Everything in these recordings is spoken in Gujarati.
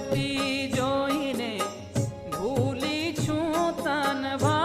મૂર્તિ જોઈને ભૂલી છું તન ભાન.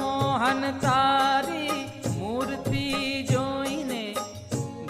મોહન તારી મૂર્તિ જોઈને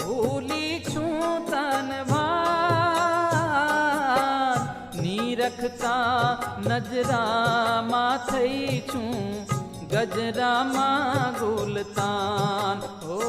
ભૂલી છું તન ભાન. નીરખતા નજરામાં થઈ છું, ગજરામાં ગુલતાન. હો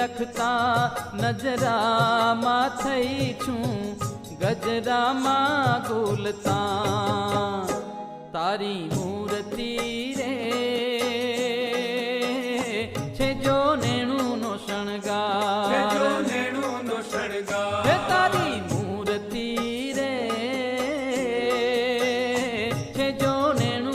નીરખતા નજરામાં થઈ છું ગજરામાં ગુલતાન તારી મૂર્તિ રે છે જો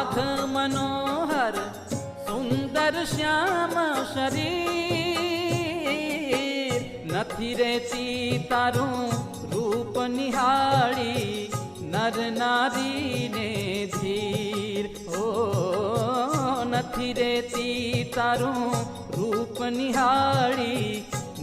પાઘ મનોહર સુંદર શ્યામ શરીર નથી રેતી તારું રૂપ નિહાળી નર નારીને ધીર ઓ નથી રેતી તારું રૂપ નિહાળી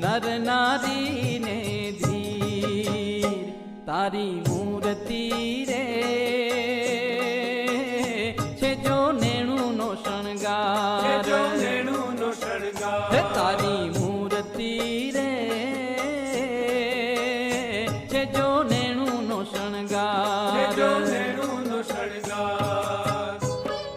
નર નારીને ધીર તારી મૂર્તિ રે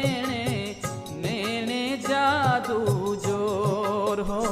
છુવેણે નેણે જાદુ જોર હો.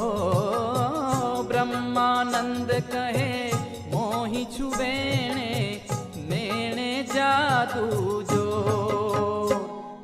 બ્રહ્માનંદ કહે, મોહી છુવેણે નેણે જાદુ જોર.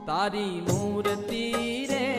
તારી મૂર્તિ રે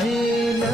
जिला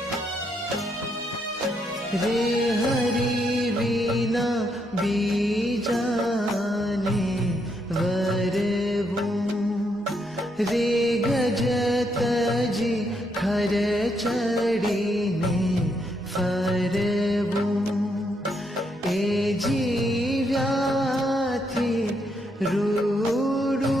গুরু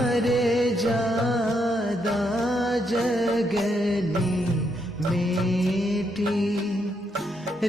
मारे जादा जगनी मेटी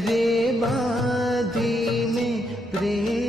रे बाधी में प्रेम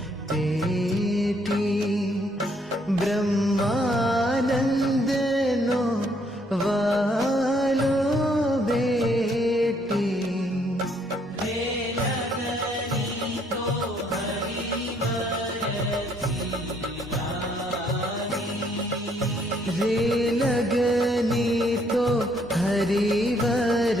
तुझे लगनी तो हरिवर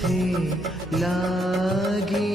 थे लागी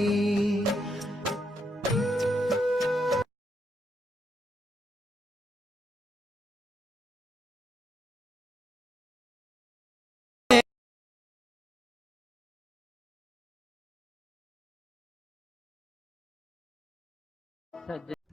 सज्जन